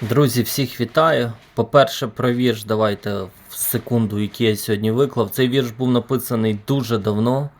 Друзі, всіх вітаю. По-перше, про вірш давайте в секунду, який я сьогодні виклав. Цей вірш був написаний дуже давно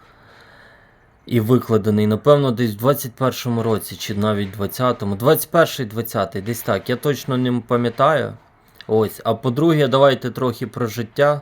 і викладений, напевно, десь в 21-му році, чи навіть 20-му. 21-й, 20-й, десь так. Я точно не пам'ятаю. Ось. А по-друге, давайте трохи про життя.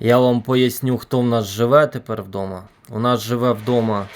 Я вам поясню, хто в нас живе тепер вдома. У нас живе вдома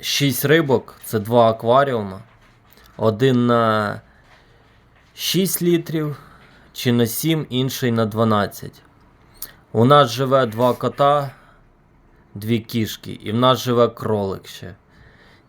6 рибок, це 2 акваріума. Один на 6 літрів чи на 7, інший на 12. У нас живе два кота, дві кішки, і в нас живе кролик ще.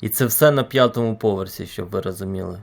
І це все на п'ятому поверсі, щоб ви розуміли.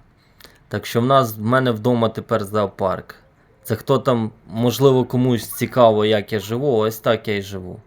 Так що в нас в мене вдома тепер зоопарк. Це хто там, можливо, комусь цікаво, як я живу, ось так я і живу.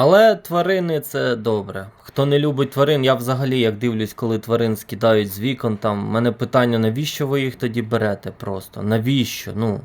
Але тварини це добре. Хто не любить тварин, я взагалі як дивлюсь, коли тварин скидають з вікон, там в мене питання, навіщо ви їх тоді берете просто? Навіщо? Ну.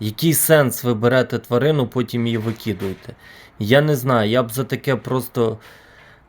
Який сенс ви берете тварину, потім її викидуєте? Я не знаю, я б за таке просто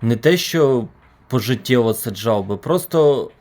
не те, що пожиттєво саджав би, просто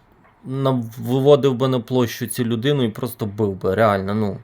виводив би на площу цю людину і просто бив би. Реально, ну.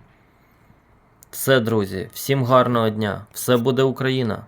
Все, друзі, всім гарного дня. Все буде Україна.